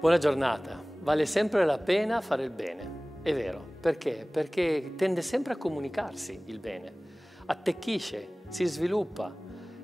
Buona giornata. Vale sempre la pena fare il bene. È vero. Perché? Perché tende sempre a comunicarsi il bene. Attecchisce, si sviluppa.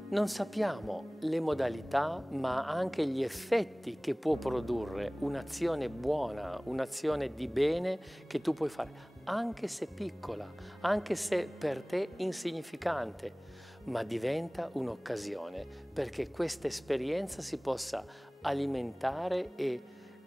Non sappiamo le modalità, ma anche gli effetti che può produrre un'azione buona, un'azione di bene che tu puoi fare, anche se piccola, anche se per te insignificante, ma diventa un'occasione perché questa esperienza si possa alimentare e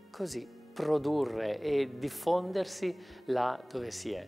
così produrre e diffondersi là dove si è.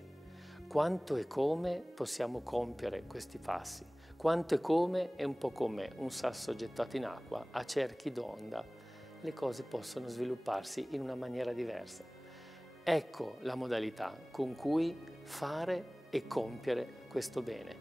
Quanto e come possiamo compiere questi passi? Quanto e come è un po' come un sasso gettato in acqua a cerchi d'onda. Le cose possono svilupparsi in una maniera diversa. Ecco la modalità con cui fare e compiere questo bene.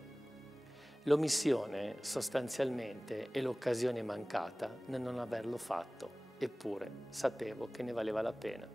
L'omissione sostanzialmente è l'occasione mancata nel non averlo fatto eppure sapevo che ne valeva la pena.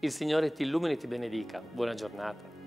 Il Signore ti illumini e ti benedica. Buona giornata.